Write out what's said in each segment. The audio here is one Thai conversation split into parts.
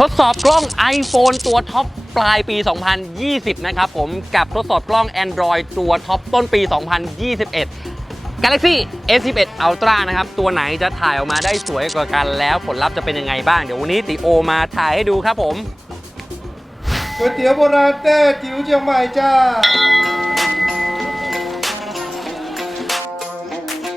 ทดสอบกล้อง iPhone ตัวท็อปปลายปี 2020 นะครับผมกับทดสอบกล้อง Android ตัวท็อปต้นปี 2021 Galaxy S11 Ultra นะครับ ตัวไหนจะถ่ายออกมาได้สวยกว่ากันแล้วผลลัพธ์จะเป็นยังไงบ้าง เดี๋ยววันนี้ติโอมาถ่ายให้ดูครับผมก๋วยเตี๋ยวโบราณแต้จิ๋วเชียงใหม่จ้า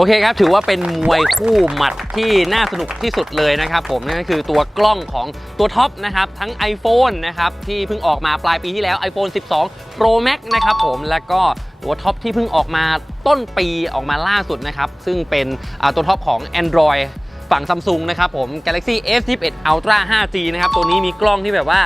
โอเคครับ ถือว่าเป็นมวยคู่หมัดที่น่าสนุกที่สุดเลยนะครับผมนั่นก็คือตัวกล้องของตัวท็อปนะครับ ทั้ง iPhone นะครับที่เพิ่งออกมาปลายปีที่แล้ว iPhone 12 Pro Max นะครับผมแล้วก็ตัวท็อปที่เพิ่งออกมาต้นปีออกมาล่าสุดนะครับ ซึ่งเป็นตัวท็อปของ Android ฝั่งซัมซุงนะครับผม Galaxy S21 Ultra 5G นะครับ ตัวนี้มีกล้องที่แบบว่า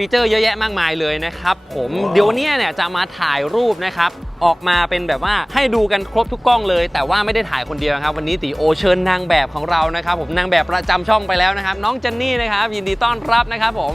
ฟีเจอร์เยอะแยะมากมายเลยนะครับผมเดี๋ยวเนี้เนี่ยจะมาถ่ายรูปนะครับออกมาเป็นแบบว่าให้ดูกันครบทุกกล้องเลย แต่ว่าไม่ได้ถ่ายคนเดียวครับ วันนี้ตีโอเชิญนางแบบของเรานะครับ ผมนางแบบประจำช่องไปแล้วนะครับ น้องเจนนี่นะครับ ยินดีต้อนรับนะครับผม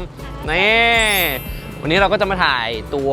นี่ วันนี้เราก็จะมาถ่ายตัว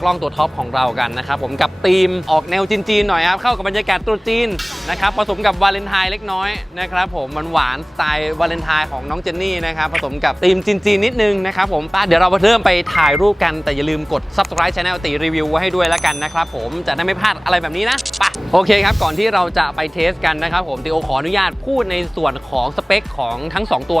กล้องตัวท็อปของเรากันนะครับผมกับธีมออกแนวจีนๆหน่อยครับเข้ากับบรรยากาศตรุษจีนนะครับผสมกับวาเลนไทน์เล็กน้อยนะครับผมมันหวานสไตล์วาเลนไทน์ของน้องเจนนี่นะครับผสมกับธีมจีนๆนิดนึงนะครับผมป้าเดี๋ยวเราเริ่มไปถ่ายรูปกันแต่อย่าลืมกด subscribe channel ตีรีวิวไว้ให้ด้วยแล้วกันนะครับผมจะได้ไม่พลาดอะไรแบบนี้นะไปโอเคครับก่อนที่เราจะไปเทสกันนะครับผมตีโอขออนุญาตพูดในส่วนของสเปคของทั้ง 2 ตัว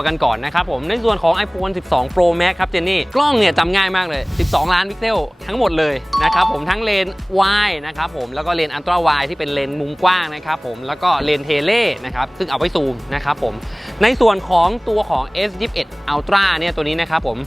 กันก่อนนะครับผมในส่วนของ iPhone 12 Pro Max ครับเจนนี่กล้องเนี่ยจำง่ายมากเลย 12 ล้านพิกเซลทั้งหมดเลยนะครับผมทั้งเลนส์วายนะครับผมแล้วก็เลนส์อัลตร้าวายที่เป็นเลนส์มุมกว้างนะครับผมแล้วก็เลนส์เทเลนะครับซึ่งเอาไว้ซูมนะครับผมในส่วนของตัวของ S21 Ultra เนี่ยตัวนี้นะครับผม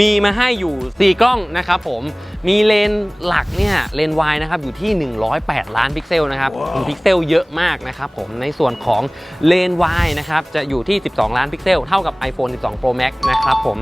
มีมาให้อยู่ 4 กล้องนะครับผมมีเลนส์หลักเนี่ยเลนส์วายนะครับอยู่ที่ 108 ล้านพิกเซลนะครับพิกเซลเยอะมากนะครับผมในส่วนของเลนส์วายนะครับจะอยู่ที่ 12 ล้านพิกเซล เท่ากับ iPhone 12 Pro Max นะครับผม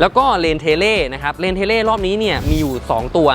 แล้วก็เลนเทเล่นะครับเลนเทเล่รอบนี้เนี่ยมีอยู่ 2 ตัว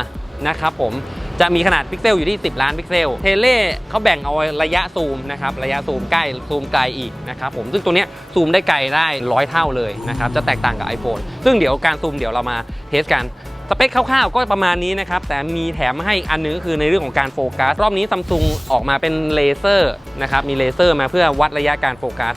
นะครับผมจะมีขนาดพิกเซลอยู่ที่ 10 ล้านพิกเซล เทเล่เขาแบ่งเอาระยะซูมนะครับ ระยะซูมใกล้ ซูมไกลอีกนะครับผม ซึ่งตัวนี้ซูมได้ไกลได้ร้อยเท่าเลยนะครับ จะแตกต่างกับ iPhone ซึ่งเดี๋ยวการซูมเดี๋ยวเรามาเทสกัน สเปคคร่าวๆ ก็ประมาณนี้นะครับ แต่มีแถมให้อันหนึงก็คือในเรื่องของการโฟกัส รอบนี้ซัมซุงออกมาเป็นเลเซอร์นะครับ มีเลเซอร์มาเพื่อวัดระยะการโฟกัส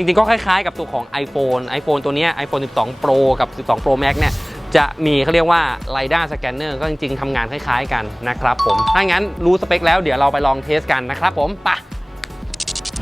จริงๆก็คล้ายๆกับตัวของ iPhone iPhone ตัวนี้ iPhone 12 Pro กับ 12 Pro Max เนี่ยจะมีเขาเรียกว่า LiDAR Scanner ก็จริงๆทำงานคล้ายๆกันนะครับผม ถ้างั้นรู้สเปคแล้วเดี๋ยวเราไปลองเทสกันนะครับผมปะ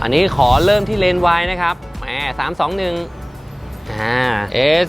อันนี้ขอเริ่มที่เลนส์ Y นะครับแหมสามสองหนึ่งอ่า S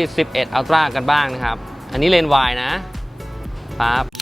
21 Ultra กันบ้างนะครับ อันนี้เลนส์ Y นะปั๊บ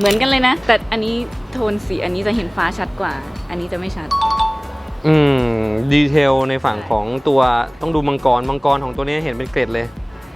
เหมือนกันเลยนะ แต่อันนี้โทนสีอันนี้จะเห็นฟ้าชัดกว่า อันนี้จะไม่ชัด อืม ดีเทลในฝั่งของตัวต้องดูมังกร มังกรของตัวนี้เห็นเป็นเกรดเลย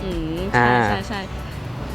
อืมอ่าใช่ใช่ใช่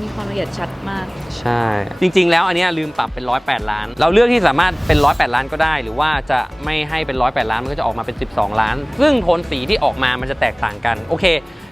มีความละเอียดชัดมาก ใช่ จริง ๆ แล้วอันเนี้ยลืมปรับเป็น108ล้าน เราเลือกที่สามารถเป็น108ล้านก็ได้ หรือว่าจะไม่ให้เป็น108ล้านมันก็จะออกมาเป็น 12 ล้าน ซึ่งโทนสีที่ออกมามันจะแตกต่างกัน โอเค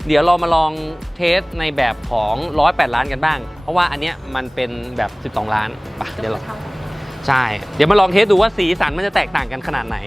เดี๋ยวเรามาลองเทสในแบบของ 108 ล้านกันบ้าง เพราะว่าอันเนี้ยมันเป็นแบบ 12 ล้านไปเดี๋ยวเราใช่ เดี๋ยวมาลองเทสดูว่าสีสันมันจะแตกต่างกันขนาดไหน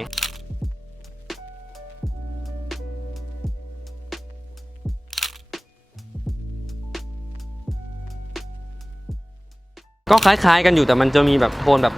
ก็คล้ายๆกันอยู่แต่มันจะมีแบบโทนแบบ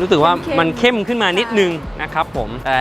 รู้สึกว่าเข้มๆมันเข้มขึ้นมานิดนึงนะครับผมแต่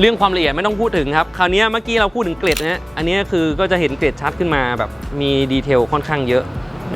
เรื่องความละเอียดไม่ต้องพูดถึงครับ คราวนี้เมื่อกี้เราพูดถึงเกล็ดนะฮะอันนี้คือก็จะเห็นเกล็ดชัดขึ้นมาแบบมีดีเทลค่อนข้างเยอะ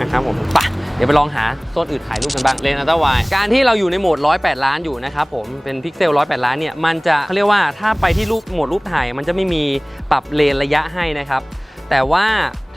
นะครับผมไปะเดี๋ยวไปลองหาโซนอื่นถ่ายรูปกันบ้างเลนอัลตร้าไวการที่เราอยู่ในโหมด 108 ล้านอยู่นะครับผมเป็นพิกเซล 108 ล้านเนี่ยมันจะเขาเรียกว่าถ้าไปที่รูปโหมดรูปถ่าย มันจะไม่มีปรับเลนระยะให้นะครับ แต่ว่า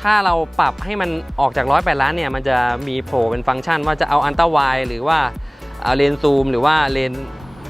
ถ้าเราปรับให้มันออกจาก 108 ล้านเนี่ยมันจะมีโผล่เป็นฟังก์ชันว่าจะเอาอันต้าไวหรือว่า เอาเลนซูมหรือว่าเลน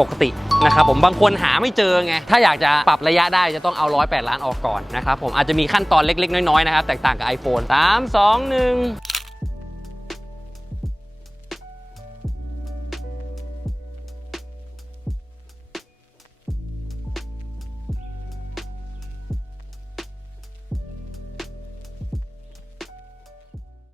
ปกตินะครับผมบางคนหาไม่เจอไง ถ้าอยากจะปรับระยะได้จะต้องเอา 108 ล้านออกก่อนนะครับผมอาจจะมีขั้นตอนเล็กๆ น้อยๆ นะครับ แตกต่างกับ iPhone 3 2 1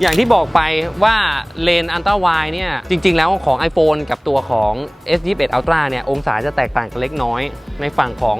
อย่างที่บอกไปว่าเลนอันตราไวเนี่ย จริง ๆ แล้วของ iPhone กับตัวของ S21 Ultra เนี่ย องศาจะแตกต่างกันเล็กน้อย ในฝั่งของ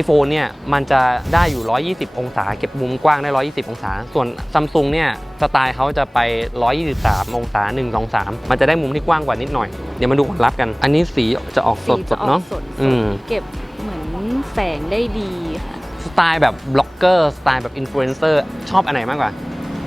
iPhone เนี่ย มันจะได้อยู่ 120 องศา เก็บมุมกว้างได้ 120 องศา ส่วน Samsung เนี่ย สไตล์เขาจะไป 123 องศา 1 2 3 มันจะได้มุมที่กว้างกว่านิดหน่อย เดี๋ยวมาดูผลลัพธ์กัน อันนี้สีจะออกสสีดจะออๆเนาะกสดอืมๆเก็บเหมือนแสงได้ดีค่ะ สไตล์แบบบล็อกเกอร์ สไตล์แบบอินฟลูเอนเซอร์ ชอบอันไหนมากกว่า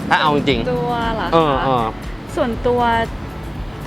ถ้าเอาจริงตัวเหรอๆเออคะเออส่วนตัว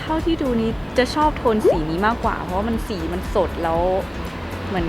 เท่าที่ดูนี้จะชอบโทนสีนี้มากกว่า เพราะว่ามันสีมันสดแล้ว เหมือน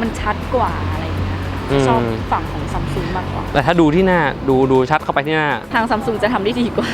มันชัดกว่าอะไรอย่างเงี้ยค่ะอืมชอบฝั่งของซัมซุงมากกว่า แต่ถ้าดูที่หน้าดูดูชัดเข้าไปที่หน้าทางซัมซุงจะทำได้ดีกว่า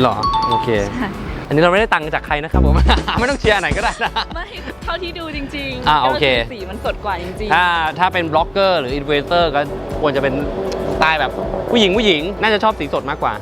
เหรอโอเค ใช่ อันนี้เราไม่ได้ตังค์จากใครนะครับผม ไม่ต้องเชียร์อันไหนก็ได้นะ ไม่เท่าที่ดูจริงๆอ่าโอเค ก็สีมันสดกว่าจริงถ้าถ้าเป็นบล็อกเกอร์หรืออินฟลูเอนเซอร์ก็ควรจะเป็นส ไตล์แบบผู้หญิงผู้หญิง น่าจะชอบสีสดมากกว่า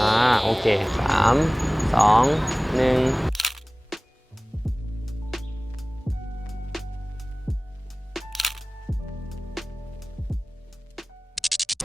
อ่า โอเคสามสองหนึ่ง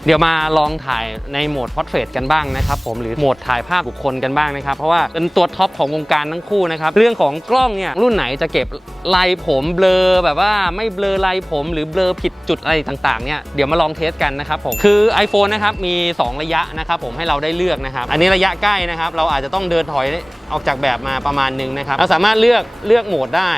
เดี๋ยวมาลองถ่ายในโหมดพอ r t เ a i t กันบ้างนะครับผมหรือโหมดถ่ายภาพบุคคลกันบ้างนะครับ เพราะว่าเป็นตัวท็อปของวงการทั้งคู่นะครับเรื่องของกล้องเนี่ยรุ่นไหนจะเก็บลายผมเบลอแบบว่าไม่เบลอลายผม หรือเบลอผิดจุดอะไรต่างๆเนี่ยเดี๋ยวมาลองเทสกันนะครับผมคือ iPhone นะครับมี 2 ระยะนะครับผมให้เราได้เลือกนะครับอันนี้ระยะใกล้นะครับเราอาจจะต้องเดินถอยออกจากแบบมาประมาณนึงนะครับเราสามารถเลือกเลือกโหมดได้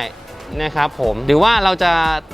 นะครับผมหรือว่าเราจะ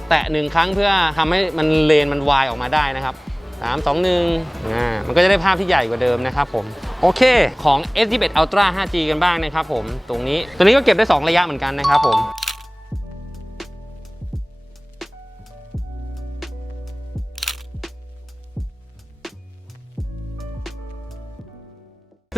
แตะหนึ่งครั้งเพื่อทำให้มันเลนมันวายออกมาได้นะครับ สามสองหนึ่งอ่ามันก็จะได้ภาพที่ใหญ่กว่าเดิมนะครับผม โอเคของ S21 Ultra 5G กันบ้างนะครับผม ตรงนี้ ตัวนี้ก็เก็บได้ 2 ระยะเหมือนกันนะครับผม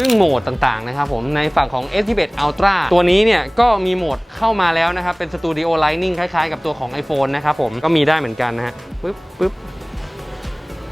ซึ่งโหมดต่างๆนะครับผมในฝั่งของ S21 Ultra ตัวนี้เนี่ยก็มีโหมดเข้ามาแล้วนะครับ เป็น Studio Lighting คล้ายๆ กับตัวของ iPhone นะครับผมก็มีได้เหมือนกันนะฮะปึ๊บปึ๊บ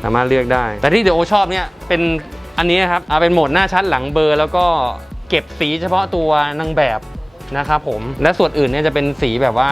สามารถเลือกได้ แต่ที่เดี๋ยวโอชอบเนี่ยเป็นอันนี้นครับเอาเป็นโหมดหน้าชัดหลังเบอร์ แล้วก็เก็บสีเฉพาะตัวนางแบบนะครับผมและส่วนอื่นเนี่ยจะเป็นสีแบบว่า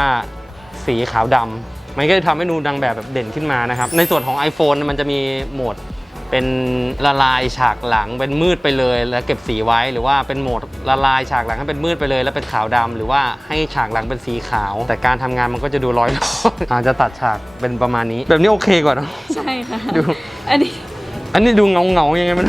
สีขาวดำมันก็จะทำให้ดูนางแบบแบบเด่นขึ้นมานะครับในส่วนของ iPhone มันจะมีโหมด เป็นละลายฉากหลังเป็นมืดไปเลย แล้วเก็บสีไว้หรือว่าเป็นโหมดละลายฉากหลังให้เป็นมืดไปเลย แล้วเป็นขาวดำหรือว่าให้ฉากหลังเป็นสีขาว แต่การทำงานมันก็จะดูร้อยอาจจะตัดฉากเป็นประมาณนี้ แบบนี้โอเคกว่าเนอะๆใช่ค่ะดูอันนี้ อันนี้ดูเงาเงาๆยังไงมัน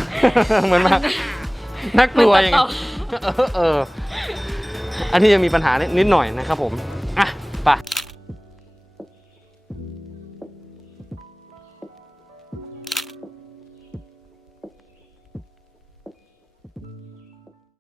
เหมือนแบบน่ากลัวยังไงเหมือนตัดต่อเออเอออันนี้จะมีปัญหานิดหน่อยนะครับผมอะไป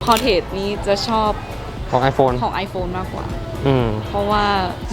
พอเทสนี้จะชอบของ iPhone ของ iPhone มากกว่า อืม เพราะว่า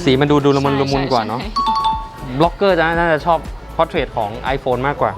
สีมันดูดูละมุนใช่ละมุนกว่าเนาะใช่บล็อกเกอร์จะน่าจะชอบพอ r t เ a i t ของ iPhone มากกว่า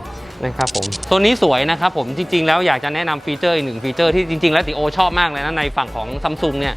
นะครับผมตัวนี้สวยนะครับผมจริง ๆ แล้วอยากจะแนะนำฟีเจอร์อีกหนึ่งฟีเจอร์ที่จริง ๆ แล้วติโอชอบมากเลยนะในฝั่งของซัมซุงเนี่ย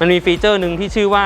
มันมีฟีเจอร์หนึ่งที่ชื่อว่า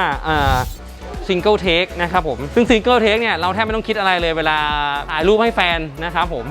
ซิงเกิลเทคนะครับผมซึ่งซิงเกิลเทคเนี่ยเราแทบไม่ต้องคิดอะไรเลยเวลาถ่ายรูปให้แฟนนะครับผม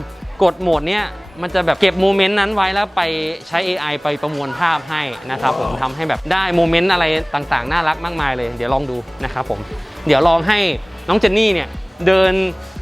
กดโหมดเนี้ยมันจะแบบเก็บโมเมนต์นั้นไว้แล้วไปใช้ AI ไปประมวลภาพให้นะครับผมทำให้แบบได้โมเมนต์อะไรต่างๆ น่ารักมากมายเลย เดี๋ยวลองดูนะครับผม เดี๋ยวลองให้น้องเจนนี่เนี่ยเดิน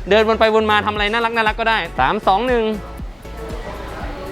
เดินวนไปวนมาทำอะไรน่ารักน่ารักก็ได้สามสองหนึ่ง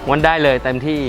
วนได้เลยเต็มที่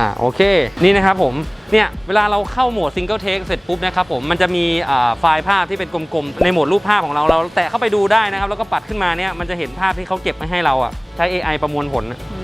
อ่าโอเค นี่นะครับผม เนี่ย เวลาเราเข้าโหมดซิงเกิลเทคเสร็จปุ๊บนะครับผม มันจะมีอ่าไฟล์ภาพที่เป็นกลมๆ ในโหมดรูปภาพของเรา เราแตะเข้าไปดูได้นะครับ แล้วก็ปัดขึ้นมาเนี่ย มันจะเห็นภาพที่เขาเก็บมาให้เราอะ ใช้ AI ประมวลผลอื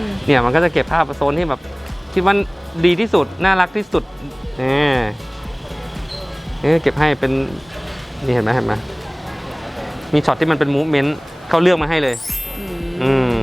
มเนี่ย มันก็จะเก็บภาพโซนที่แบบคิดว่าดีที่สุด น่ารักที่สุดเนี่ยเนี่ยเก็บให้เป็น นี่เห็นไหมเห็นไหมมีช็อตที่มันเป็นมูฟเมนต์เขาเลือกมาให้เลย อืม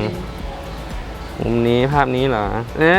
มุมนี้ภาพนี้เหรอเอ๊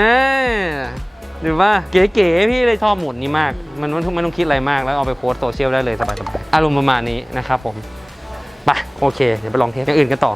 หรือว่าเก๋ๆพี่เลยชอบหมุดนี้มาก มันไม่ต้องไม่ต้องคิดอะไรมากแล้วเอาไปโพสโซเชียลได้เลยสบายๆอารมณ์ประมาณนี้นะครับผมไปโอเค เดี๋ยวไปลองเทสอย่างอื่นกันต่อ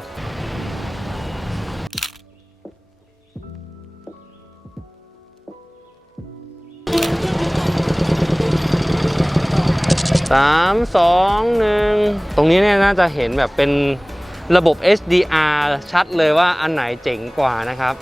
สามสองหนึ่งตรงนี้เนี่ยน่าจะเห็นแบบเป็น ระบบ HDR ชัดเลยว่าอันไหนเจ๋งกว่านะครับ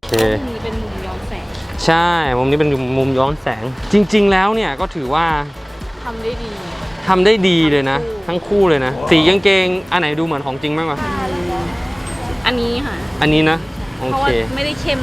โอเคมีเป็นมุมย้อนแสงใช่ มุมนี้เป็นมุมย้อนแสง จริง ๆ แล้วเนี่ยก็ถือว่าทำได้ดีทำได้ดีเลยนะ ทั้ทั้งงคู่คู่เลยนะ สีกางเกงอันไหนดูเหมือนของจริงมากกว่าอันนี้ค่ะ อันนี้นะโอเพราะเคว่าไม่ได้เข้ม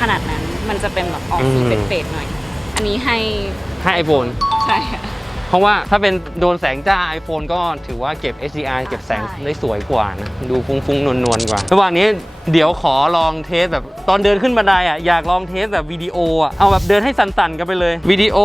ขนาดนั้น มันจะเป็นแบบออกอืสีมเฟดๆหน่อย อันนี้ให้ให้ iPhone ใช่ค่ะ เพราะว่าถ้าเป็นโดนแสงจ้า iPhone ก็ถือว่าเก็บ HDR เก็บแสงใช่ได้สวยกว่านะ ดูฟุ้งๆ นวลๆ กว่าระหว่างนี้เดี๋ยวขอลองเทสแบบตอนเดินขึ้นบันไดอะอยากลองเทสแบบวิดีโออะเอาแบบเดินให้สั่นๆ กันไปเลยวิดีโอ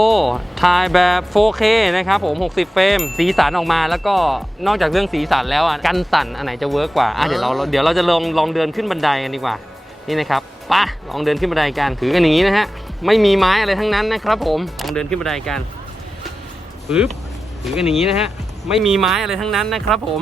ถ่ายแบบ 4K นะครับผม 60 เฟรมสีสันออกมาแล้วก็นอกจากเรื่องสีสันแล้วอะกันสั่นอันไหนจะเวิร์กกว่าอะเดี๋ยวเราเดี๋ยวเราจะลองลองเดินขึ้นบันไดกันดีกว่านี่นะครับไป่ะลองเดินขึ้นบันไดกันถือกันอย่างนี้นะฮะไม่มีไม้อะไรทั้งนั้นนะครับผมลองเดินขึ้นบันไดกัน ปึ๊บถือกันอย่างนี้นะฮะ ไม่มีไม้อะไรทั้งนั้นนะครับผม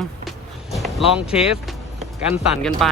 ลองเชสกันสั่นกันไป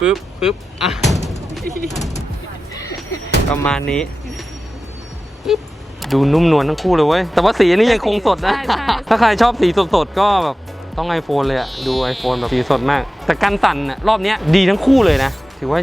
ปึ๊บปึ๊บอะ ประมาณนี้ปึ๊บดูนุ่มนวลทั้งคู่เลยเว้ย แต่ว่าสีอันนี้ยังคงสดนะ ใช่ใช่ ถ้าใครชอบสีสดๆ ก็แบบต้อง iPhone เลยอะดู iPhone แบบสีสดมาก แต่กันสั่นอะรอบเนี้ยดีทั้งคู่เลยนะ ถือว่า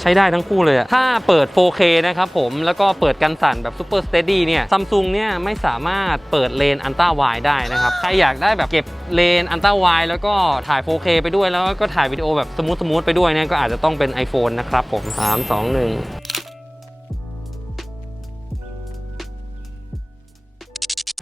ใช้ได้ทั้งคู่เลยอะถ้าเปิด 4K นะครับผมแล้วก็เปิดกันสั่นแบบ Super Steady เนี่ยซัมซุงเนี่ยไม่สามารถเปิดเลนอันต้าไวได้นะครับใครอยากได้แบบเก็บเลนอันต้าไวแล้วก็ถ่าย 4K ไปด้วยแล้วก็ถ่ายวิดีโอแบบสมูทสมูทไปด้วยเนี่ยก็อาจจะต้องเป็น iPhone นะครับผม 3 2 1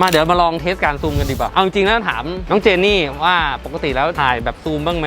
มาเดี๋ยวมาลองเทสการซูมกันดีกว่า เอาจริงแล้วถามน้องเจนนี่ว่าปกติแล้วถ่ายแบบซูมบ้างไหม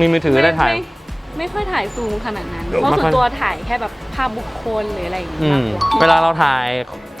มีมือถือได้ถ่าย ไม่ค่อยถ่ายซูมขนาดนั้นเดี๋ยวเพราะไม่ส่ค่วอยนตัวถ่ายแค่แบบภาพบุคคลหรืออะไรอย่างอืเงี้ยมมากกว่า เวลาเราถ่าย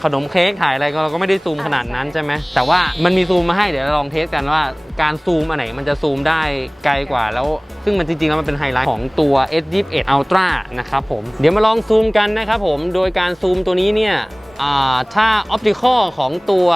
ขนมเค้กถ่ายอะไรก็เราก็ไม่ได้ซูมขนาดนั้นใช่ไหมแต่ว่ามันมีซูมมาให้เดี๋ยวเราลองเทสกันว่าการซูมอันไหนมันจะซูมได้ไกลกว่าแล้ว ซึ่งมันจริงๆแล้วมันเป็นไฮไลท์ของตัว S21 Ultra นะครับผมเดี๋ยวมาลองซูมกันนะครับผมโดยการซูมตัวนี้เนี่ยอ่าถ้า Optical ของตัว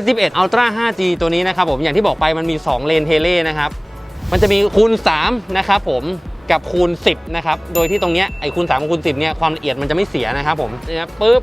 S21 Ultra 5G ตัวนี้นะครับผมอย่างที่บอกไปมันมี 2 เลนเทเลนะครับ มันจะมีคูณ3นะครับผม กับคูณ 10 นะครับ โดยที่ตรงเนี้ยไอ้คูณ3กับคูณ10 เนี่ยความละเอียดมันจะไม่เสียนะครับผมเนี่ยปึ๊บ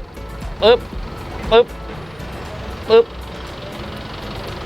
ปึ๊บปึ๊บปึ๊บ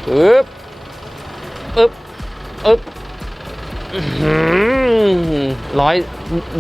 ปึ๊บปึ๊บปึ๊บอื้อหือร้อย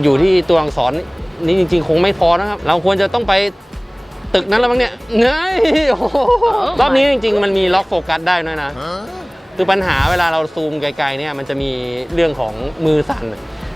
อยู่ที่ตัวอักษรนี่จริง ๆ คงไม่พอนะครับ เราควรจะต้องไปตึกนั้นแล้วมั้งเนี่ยเนยโอ้โหรอบนี้จริง ๆ มันมีล็อกโฟกัสได้ด้วยนะคือปัญหาเวลาเราซูมไกลๆเนี่ยมันจะมีเรื่องของมือสั่น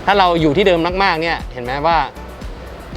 ถ้าเราอยู่ที่เดิมมากๆเนี่ยเห็นไหมว่า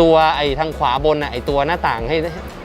ตัวไอ้ทางขวาบนน่ะไอ้ตัวหน้าต่างให้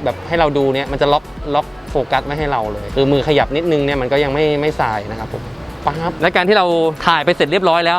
แบบให้เราดูเนี่ยมันจะล็อกล็อกโฟกัสไม่ให้เราเลย คือมือขยับนิดนึงเนี่ยมันก็ยังไม่ไม่สายนะครับผมปั๊บและการที่เราถ่ายไปเสร็จเรียบร้อยแล้ว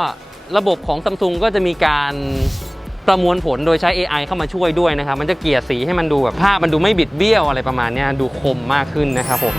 ระบบของซัมซุงก็จะมีการประมวลผลโดยใช้ AI เข้ามาช่วยด้วยนะครับ มันจะเกลี่ยสีให้มันดูแบบภาพมันดูไม่บิดเบี้ยวอะไรประมาณนี้ดูคมมากขึ้นนะครับผม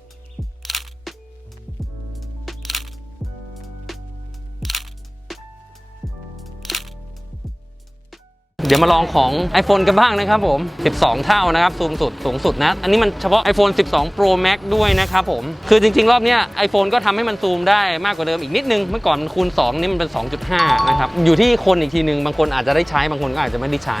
เดี๋ยวมาลองของ iPhone กันบ้างนะครับผม 12 เท่านะครับซูมสุดสูงสุดนะ อันนี้มันเฉพาะ iPhone 12 Pro Max ด้วยนะครับผม คือจริง ๆ รอบเนี้ย iPhone ก็ทำให้มันซูมได้มากกว่าเดิมอีกนิดนึง เมื่อก่อนมันคูณ 2 นี่มันเป็น 2.5 นะครับ อยู่ที่คนอีกทีนึง บางคนอาจจะได้ใช้ บางคนก็อาจจะไม่ได้ใช้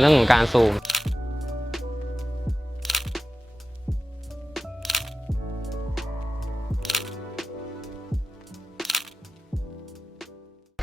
เรื่องของการซูม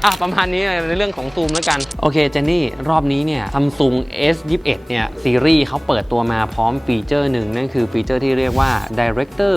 อะประมาณนี้ในเรื่องของซูมแล้วกัน โอเคเจนนี่รอบนี้เนี่ย Samsung S21 เนี่ยซีรีส์เขาเปิดตัวมาพร้อมฟีเจอร์หนึ่งนั่นคือฟีเจอร์ที่เรียกว่า Director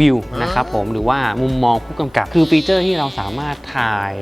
View นะครับผมหรือว่ามุมมองผู้กำกับ คือฟีเจอร์ที่เราสามารถถ่าย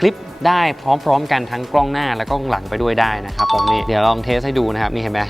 คลิปได้พร้อมๆกันทั้งกล้องหน้าและกล้องหลังไปด้วยได้นะครับผมนี่เดี๋ยวลองเทสให้ดูนะครับนี่เห็นไหม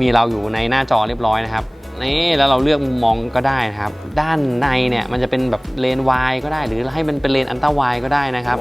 มีเราอยู่ในหน้าจอเรียบร้อยนะครับ นี่แล้วเราเลือกมุมมองก็ได้นะครับ ด้านในเนี่ยมันจะเป็นแบบเลนวายก็ได้ หรือให้มันเป็นเลนอันต้าวายก็ได้นะครับ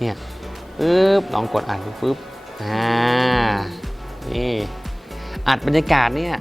เนี่ยปึ๊บลองกดอ่านดูปึ๊บอ่านี่อัดบรรยากาศเนี่ย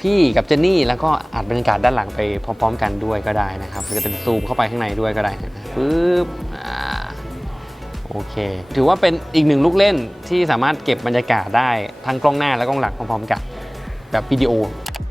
พี่กับเจนนี่แล้วก็อัดบรรยากาศด้านหลังไปพร้อม ๆ กันด้วยก็ได้นะครับมันจะเป็นซูมเข้าไปข้างในด้วยก็ได้นะปึ๊บอ่าโอเค ถือว่าเป็นอีกหนึ่งลูกเล่นที่สามารถเก็บบรรยากาศได้ทั้งกล้องหน้าและกล้องหลังพร้อมๆกันแบบวิดีโอปึ๊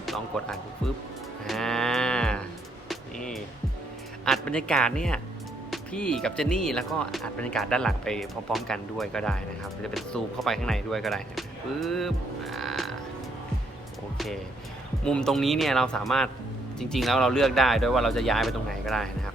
บลองกดอัดปึ๊บอ่านี่อัดบรรยากาศเนี่ยพี่กับเจนนี่แล้วก็อัดบรรยากาศด้านหลังไปพร้อมๆกันด้วยก็ได้นะครับ จะเป็นซูมเข้าไปข้างในด้วยก็ได้ปึ๊บอ่าโอเค มุมตรงนี้เนี่ยเราสามารถจริง ๆ แล้วเราเลือกได้ด้วยว่าเราจะย้ายไปตรงไหนก็ได้นะครับ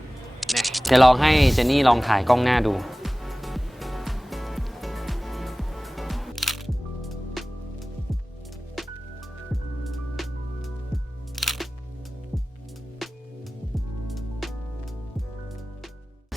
เนี่ยจะลองให้เจนนี่ลองถ่ายกล้องหน้าดู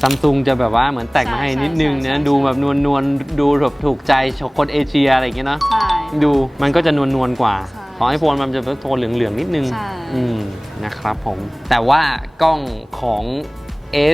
ซัมซุงจะแบบว่าเหมือนแต่งมาให้ใช่นิดนึงใช่นะใช่ดูแบบนวลนวลๆดูแบบถูกใจคนเอเชียอะไรอย่างเงี้ยเนาะใช่ ดูมันก็จะนวลนวลๆกว่า ใช่ของไอโฟนมันจะเป็นโทนเหลืองๆนิดนึง ใช่ อืมนะครับผม แต่ว่ากล้องของ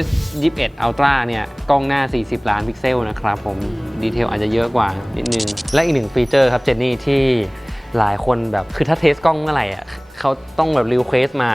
S 21 Ultra เนี่ยกล้องหน้า 40 ล้านพิกเซลนะครับผม ดีเทลอาจจะเยอะกว่านิดนึง และอีกหนึ่งฟีเจอร์ครับเจนนี่ที่หลายคนแบบคือถ้าเทสกล้องเมื่อไหร่อะเขาต้องแบบรีเควสมา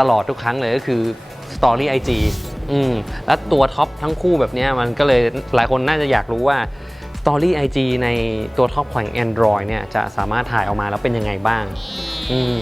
ตลอดทุกครั้งเลยก็คือ Story IG อืมแล้วตัวท็อปทั้งคู่แบบนี้มันก็เลยหลายคนน่าจะอยากรู้ว่า Story IG ในตัวท็อปของ Android เนี่ยจะสามารถถ่ายออกมาแล้วเป็นยังไงบ้างอืม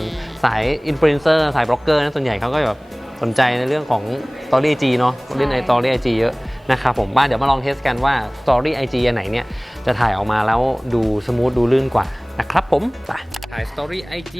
สายอินฟลูเอนเซอร์สายบล็อกเกอร์นะส่วนใหญ่เขาก็แบบสนใจในเรื่องของ Story IG เนาะเล่นใน Story IG เยอะนะครับผมบ้านเดี๋ยวมาลองเทสกันว่า Story IG อันไหนเนี่ยจะถ่ายออกมาแล้วดูสมูทดูลื่นกว่านะครับผมไปถ่าย Story IG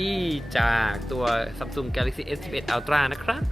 จากตัว Samsung Galaxy S11 Ultra นะครับ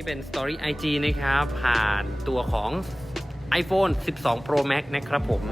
นี้เป็น Story IG นะครับ ผ่านตัวของ iPhone 12 Pro Max นะครับผม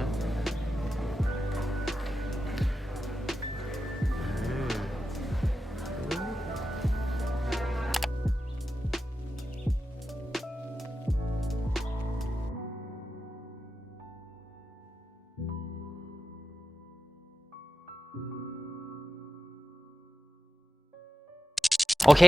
โอเค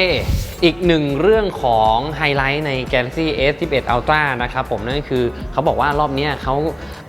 อีกหนึ่งเรื่องของไฮไลท์ใน Galaxy S11 Ultra นะครับผมนั่นก็คือเขาบอกว่ารอบเนี้ยเขา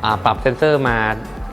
อ่าปรับเซนเซอร์มา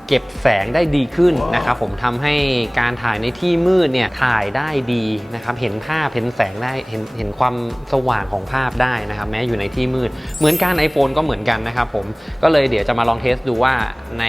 เก็บแสงได้ดีขึ้นนะครับผมทำให้การถ่ายในที่มืดเนี่ยถ่ายได้ดีนะครับเห็นภาพเห็นแสงได้เห็นเห็นความสว่างของภาพได้นะครับแม้อยู่ในที่มืด เหมือนการ iPhone ก็เหมือนกันนะครับผมก็เลยเดี๋ยวจะมาลองเทสดูว่าใน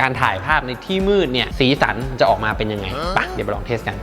การถ่ายภาพในที่มืดเนี่ยสีสันจะออกมาเป็นยังไงไปะเดี๋ยวไปลองเทสกัน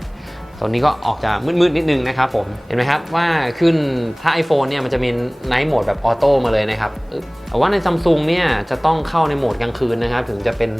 ตัวนี้ก็ออกจะมืดๆนิดนึงนะครับผม เห็นไหมครับว่าขึ้นถ้า iPhone เนี่ยมันจะมีไนท์โหมดแบบออโต้มาเลยนะครับอึ๊บแต่ว่าใน Samsung เนี่ยจะต้องเข้าในโหมดกลางคืนนะครับ ถึงจะเป็น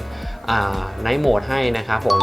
ไนท์โหมดให้นะครับผม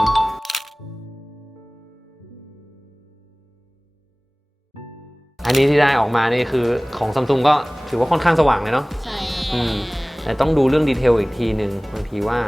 อันนี้ที่ได้ออกมานี่คือของ Samsung ก็ถือว่าค่อนข้างสว่างเลยเนาะ ใช่ค่ะอืมแต่ต้องดูเรื่องดีเทลอีกทีหนึ่งบางทีว่า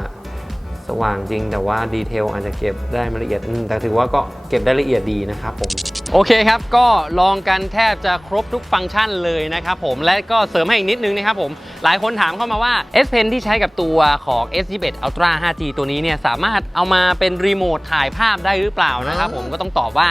สว่างจริง แต่ว่าดีเทลอาจจะเก็บได้ไม่ละเอียดอืมแต่ถือว่าก็เก็บได้ละเอียดดีนะครับผม โอเคครับ ก็ลองกันแทบจะครบทุกฟังก์ชันเลยนะครับผม และก็เสริมให้อีกนิดนึงนะครับผม หลายคนถามเข้ามาว่า S Pen ที่ใช้กับตัวของ S21 Ultra 5G ตัวนี้เนี่ยสามารถเอามาเป็นรีโมทถ่ายภาพได้หรือเปล่านะครับผมก็ต้องตอบว่า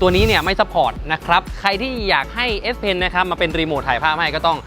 ตัวนี้เนี่ยไม่ซัพพอร์ตนะครับ ใครที่อยากให้ S Pen นะครับมาเป็นรีโมทถ่ายภาพให้ก็ต้อง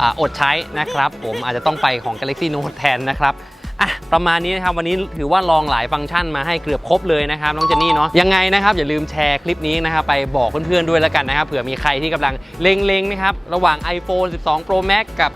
อาอดใช้นะครับ ผมอาจจะต้องไปของ Galaxy Note แทนนะครับ อะประมาณนี้นะครับวันนี้ถือว่าลองหลายฟังก์ชันมาให้เกือบครบเลยนะครับน้องเจนนี่เนาะยังไงนะครับอย่าลืมแชร์คลิปนี้นะครับไปบอกเพื่อนๆด้วยแล้วกันนะครับเผื่อมีใครที่กำลังเล็งๆนะครับระหว่าง iPhone 12 Pro Max กับ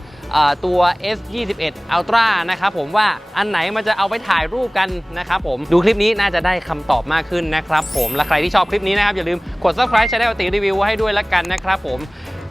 ตัว S21 Ultra นะครับผมว่าอันไหนมันจะเอาไปถ่ายรูปกันนะครับผมดูคลิปนี้น่าจะได้คำตอบมากขึ้นนะครับผมและใครที่ชอบคลิปนี้นะครับอย่าลืมกด subscribe channel ติรีวิวให้ด้วยแล้วกันนะครับผม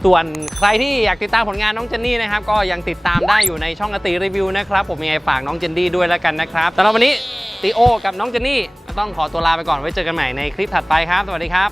ส่วนใครที่อยากติดตามผลงานน้องเจนนี่นะครับ ก็ยังติดตามได้อยู่ในช่องอติรีวิวนะครับ ผมมีงไงฝากน้องเจนนี่ด้วยแล้วกันนะครับสำหรับวันนี้ติโอ กับน้องเจนนี่ต้องขอตัวลาไปก่อนไว้เจอกันใหม่ในคลิปถัดไปครับ สวัสดีครับ